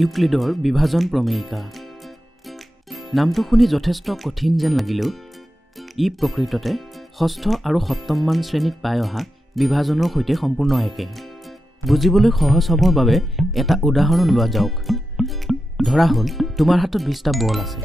ইউক্লিডৰ বিভাজন প্ৰমেয়িকা। নামটো শুনি যথেষ্ট কঠিন যেন লাগিলেও ই প্ৰকৃততে ষষ্ঠ আৰু সপ্তমমান শ্ৰেণীত পাই অহা বিভাজনৰ সৈতে সম্পূৰ্ণ একে। বুজিবলৈ সহজ হ'বৰ বাবে এটা উদাহৰণ লোৱা যাওক। ধৰা হ'ল তোমাৰ হাতত বিছটা বল আছে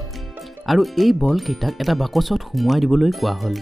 আৰু এই বলকেইটাক এটা বাকচত সুমুৱাই দিবলৈ কোৱা হ'ল।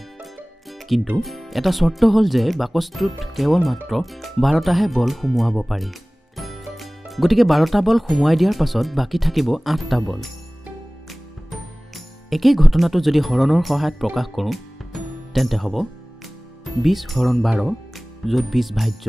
কিন্তু এটা চৰ্ত হ'ল যে বাকচটোত কেৱল মাত্ৰ বাৰটাহে বল সুমুৱাব পাৰি। গতিকে বাৰটা বল সুমুৱাই দিয়াৰ পাছত বাকী থাকিব আঠটা বল। একেই ঘটনাটো যদি হৰণৰ সহায়ত প্ৰকাশ কৰোঁ তেন্তে হ'ব বিছ হৰণ বাৰ য'ত বিছ ভাজ্য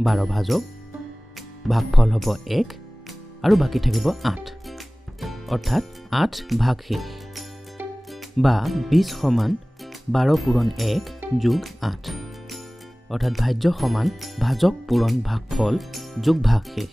বাৰ ভাজক ভাগফল হ'ব এক আৰু বাকী থাকিব আঠ। অৰ্থাৎ আঠ ভাগ শেষ। বা বিছ সমান বাৰ পূৰণ এক যোগ আঠ। অৰ্থাৎ ভাজ্য সমান ভাজক পূৰণ ভাগফল যোগ ভাগ শেষ।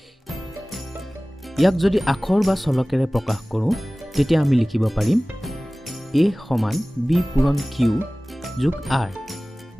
ইয়াক যদি আখৰ বা চলকেৰে প্ৰকাশ কৰোঁ তেতিয়া আমি লিখিব পাৰিম এ সমান বি পূৰণ কিউ যোগ আৰ।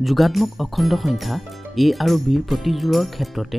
যোগাত্মক অখণ্ড সংখ্যা এ আৰু বিৰ প্ৰতিযোৰৰ ক্ষেত্ৰতে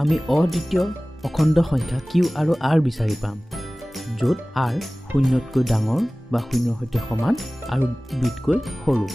আমি অদ্বিতীয় অখণ্ড সংখ্যা কিউ আৰু আৰ বিচাৰি পাম য'ত আৰ শূন্যতকৈ ডাঙৰ বা শূন্যৰ সৈতে সমান আৰু বিতকৈ সৰু।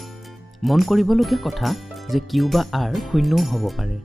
মন কৰিবলগীয়া কথা যে কিউ বা আৰ শূন্যও হ'ব পাৰে।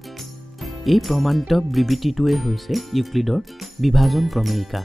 এই প্ৰমাণিত বিবৃতিটোৱেই হৈছে ইউক্লিডৰ বিভাজন প্ৰমেয়িকা।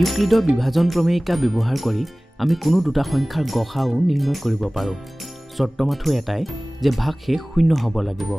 ইউক্লিডৰ বিভাজন প্ৰমেয়িকা ব্যৱহাৰ কৰি আমি কোনো দুটা সংখ্যাৰ গসাও নিৰ্ণয় কৰিব পাৰোঁ। চৰ্ত মাথো এটাই যে ভাগশেষ শূন্য হ'ব লাগিব।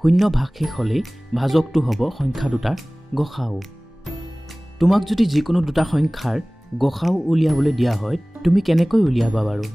শূন্য ভাগশেষ হ'লেই ভাজকটো হ'ব সংখ্যা দুটাৰ গসাও। তোমাক যদি যিকোনো দুটা সংখ্যাৰ গসাও উলিয়াবলৈ দিয়া হয় তুমি কেনেকৈ উলিয়াবা বাৰু?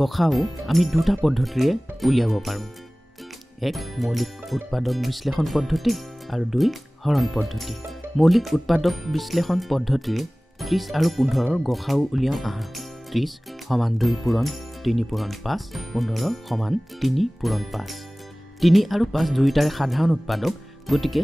গসাও আমি দুটা পদ্ধতিৰে উলিয়াব পাৰোঁ। এক মৌলিক উৎপাদক বিশ্লেষণ পদ্ধতি আৰু দুই হৰণ পদ্ধতি। মৌলিক উৎপাদক বিশ্লেষণ পদ্ধতিৰে ত্ৰিছ আৰু পোন্ধৰৰ গসাও উলিয়াওঁ আহা। ত্ৰিছ সমান দুই পূৰণ তিনি পূৰণ পাঁচ পোন্ধৰ সমান তিনি পূৰণ পাঁচ। তিনি আৰু পাঁচ দুয়োটাৰে সাধাৰণ উৎপাদক গতিকে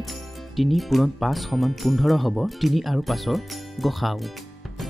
তিনি পূৰণ পাঁচ সমান পোন্ধৰ হ'ব তিনি আৰু পাঁচৰ গসাও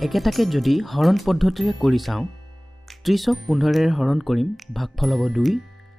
একেটাকে যদি হৰণ পদ্ধতিৰে কৰি চাওঁ ত্ৰিছক পোন্ধৰেৰে হৰণ কৰিম ভাগফল হ'ব দুই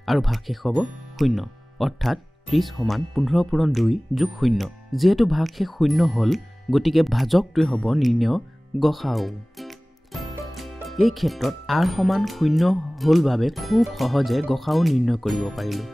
আৰু ভাগশেষ হ'ব শূন্য। অৰ্থাৎ ত্ৰিছ সমান পোন্ধৰ পূৰণ দুই যোগ শূন্য। যিহেতু ভাগশেষ শূন্য হ'ল গতিকে ভাজকটোৱে হ'ব নিৰ্ণয় গসাও। এই ক্ষেত্ৰত আৰ সমান শূন্য হ'ল বাবে খুব সহজে গসাও নিৰ্ণয় কৰিব পাৰিলোঁ।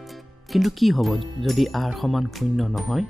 কিন্তু কি হ'ব যদি আৰ সমান শূন্য নহয়?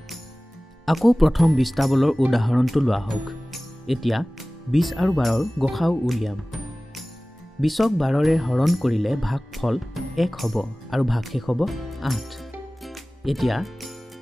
আকৌ প্ৰথম বিছটা বলৰ উদাহৰণটো লোৱা হওক। এতিয়া বিছ আৰু বাৰৰ গসাও উলিয়াম। বিছক বাৰৰে হৰণ কৰিলে ভাগফল এক হ'ব আৰু ভাগশেষ হ'ব আঠ। এতিয়া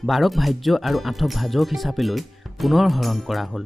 বাৰক ভাজ্য আৰু আঠক ভাজক হিচাপে লৈ পুনৰ হৰণ কৰা হ'ল।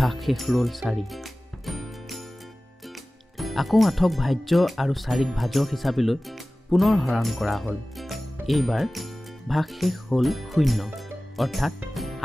ভাগশেষ ৰ'ল চাৰি। আকৌ আঠক ভাজ্য আৰু চাৰিক ভাজক হিচাপে লৈ পুনৰ হৰণ কৰা হ'ল। এইবাৰ ভাগশেষ হ'ল শূন্য অৰ্থাৎ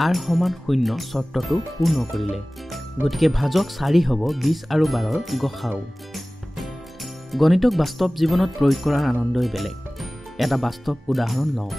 আৰ সমান শূন্য চৰ্তটো পূৰ্ণ কৰিলে। গতিকে ভাজক চাৰি হ'ব বিছ আৰু বাৰৰ গসাও গণিতক বাস্তৱ জীৱনত প্ৰয়োগ কৰাৰ আনন্দই বেলেগ। এটা বাস্তৱ উদাহৰণ লওঁ।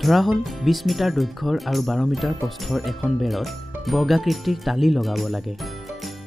ধৰা হ'ল বিছ মিটাৰ দৈৰ্ঘ্যৰ আৰু বাৰ মিটাৰ প্ৰস্থৰ এখন বেৰত বৰ্গাকৃতিৰ তালি লগাব লাগে।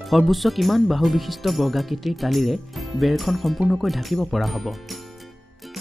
সৰ্বোচ্চ কিমান বাহু বিশিষ্ট বৰ্গাকৃতিৰ তালিৰে বেৰখন সম্পূৰ্ণকৈ ঢাকিব পৰা হ'ব?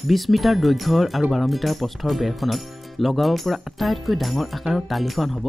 বিছ মিটাৰ দৈৰ্ঘ্যৰ আৰু বাৰ মিটাৰ প্ৰস্থৰ বেৰখনত লগাব পৰা আটাইতকৈ ডাঙৰ আকাৰৰ তালিখন হ'ব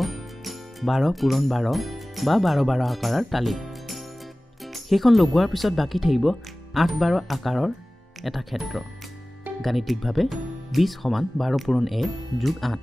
বাৰ পূৰণ বাৰ বা বাৰ বাৰ আকাৰৰ তালি সেইখন লগোৱাৰ পিছত বাকী থাকিব আঠ বাৰ আকাৰৰ এটা ক্ষেত্ৰ। গাণিতিকভাৱে বিছ সমান বাৰ পূৰণ এক যোগ আঠ।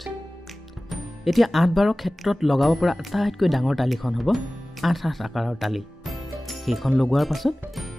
এতিয়া আঠ বাৰ ক্ষেত্ৰত লগাব পৰা আটাইতকৈ ডাঙৰ তালিখন হ'ব আঠ আঠ আকাৰৰ তালি। সেইখন লগোৱাৰ পাছত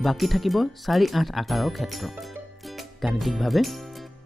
বাকী থাকিব চাৰি আঠ আকাৰৰ ক্ষেত্ৰ। গাণিতিকভাৱে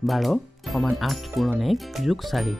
বাৰ সমান আঠ পূৰণ এক যোগ চাৰি।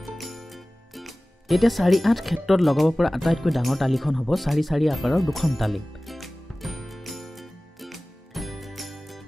এতিয়া চাৰি আঠ ক্ষেত্ৰত লগাব পৰা আটাইতকৈ ডাঙৰ তালিখন হ'ব চাৰি চাৰি আকাৰৰ দুখন তালি।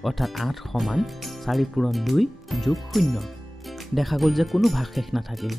অৰ্থাৎ আঠ সমান চাৰি পূৰণ দুই যোগ শূন্য। দেখা গ'ল যে কোনো ভাগশেষ নাথাকিল।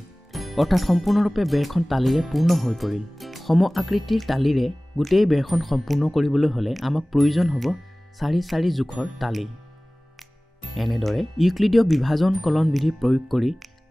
অৰ্থাৎ সম্পূৰ্ণৰূপে বেৰখন তালিৰে পূৰ্ণ হৈ পৰিল। সম আকৃতিৰ তালিৰে গোটেই বেৰখন সম্পূৰ্ণ কৰিবলৈ হ'লে আমাক প্ৰয়োজন হ'ব চাৰি চাৰি জোখৰ তালি। এনেদৰে ইউক্লিডীয় বিভাজন কলন বিধি প্ৰয়োগ কৰি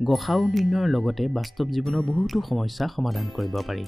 গসাও নিৰ্ণয়ৰ লগতে বাস্তৱ জীৱনৰ বহুতো সমস্যা সমাধান কৰিব পাৰি।